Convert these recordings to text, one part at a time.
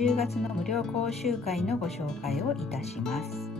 10月の無料講習会のご紹介をいたします。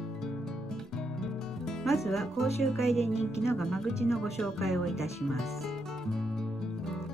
まずは講習会で人気のガマ口のご紹介をいたします。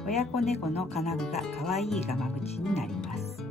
親子猫の金具が可愛いガマ口になります。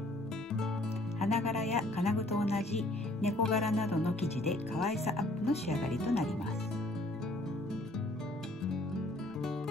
花柄や金具と同じ猫柄などの生地で可愛さアップの仕上がりとなります。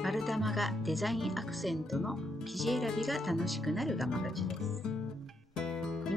丸玉がデザインアクセントの生地選びが楽しくなるガマ口です。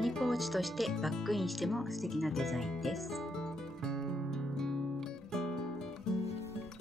ミニポーチとしてバックインしても素敵なデザインです。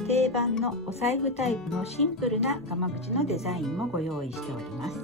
定番のお財布タイプのシンプルなガマ口のデザインもご用意しております。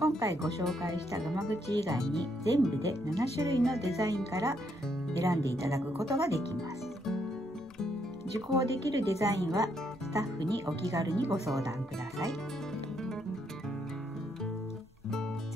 今回ご紹介したガマ口以外に全部で7種類のデザインから選んでいただくことができます。受講できるデザインはスタッフにお気軽にご相談ください。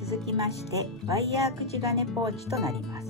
続きましてワイヤー口金ポーチとなります。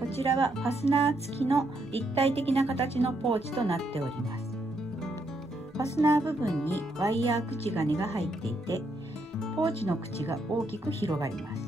こちらはファスナー付きの立体的な形のポーチとなっております。ファスナー部分にワイヤー口金が入っていてポーチの口が大きく広がります。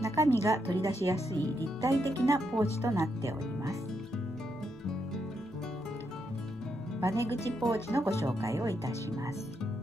中身が取り出しやすい立体的なポーチとなっております。バネ口ポーチのご紹介をいたします。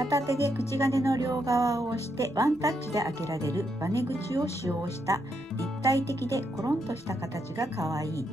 片手で口金の両側を押してワンタッチで開けられるバネ口を使用した立体的でコロンとした形が可愛い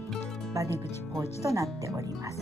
バネ口ポーチとなっております。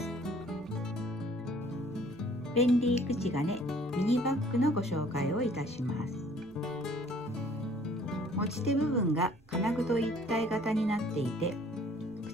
便利口金ミニバッグのご紹介をいたします。持ち手部分が金具と一体型になっていて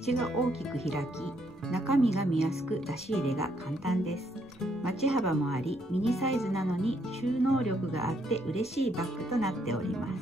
口が大きく開き中身が見やすく出し入れが簡単です。持ち幅もありミニサイズなのに収納力があって嬉しいバッグとなっております。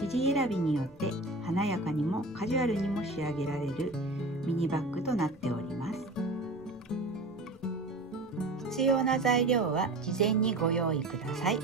生地選びによって華やかにもカジュアルにも仕上げられるミニバッグとなっております。必要な材料は事前にご用意ください。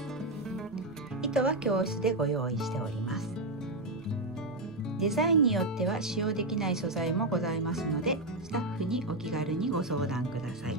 糸は教室でご用意しております。デザインによっては使用できない素材もございますのでスタッフにお気軽にご相談ください。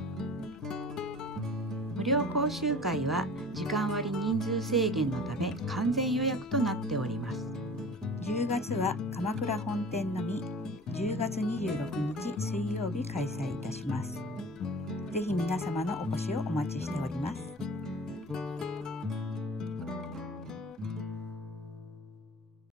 無料講習会は時間割人数制限のため完全予約となっております。10月は鎌倉本店のみ10月26日水曜日開催いたします。ぜひ皆様のお越しをお待ちしております。